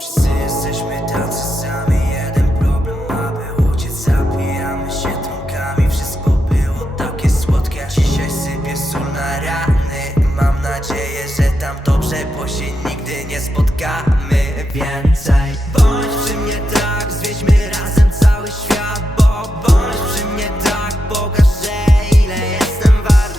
Wszyscy jesteśmy tacy sami, jeden problem aby uciec Zapijamy się trunkami, wszystko było takie słodkie Dzisiaj sypię sól na rany. Mam nadzieję, że tam dobrze, bo się nigdy nie spotkamy więcej. Bądź przy mnie tak, zwieźmy razem cały świat Bo bądź przy mnie tak, pokaż, że ile jestem wart.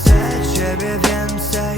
Chcę ciebie więcej.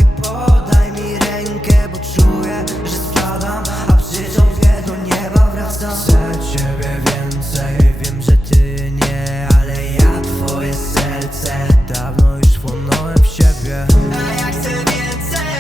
Chcę ciebie więcej. Wiem, że ty nie, ale ja twoje serce. Dawno już wchłonąłem w siebie. A ja chcę więcej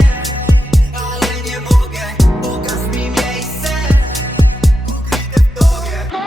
Ale nie mogę. Pokaż mi miejsce. Ukryte w tobie.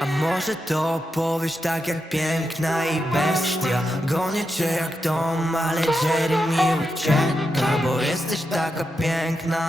A może to opowieść tak jak piękna i bestia? Gonię cię jak dom, ale Jerry mi ucieka Bo jesteś taka piękna.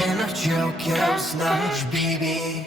Nie wiem jak cię okiełznać, Bibi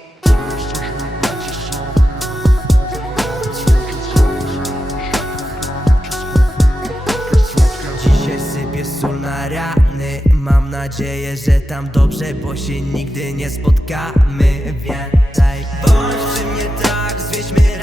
Dzisiaj sypię sól na rany. Mam nadzieję, że tam dobrze, bo się nigdy nie spotkamy. Więcej Bądź przy mnie tak, zwieźmy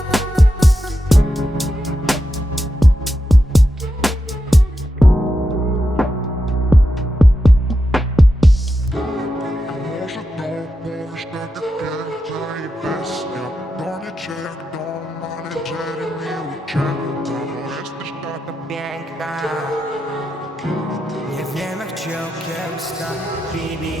Nie wiem jak cię okiełznać, Bibi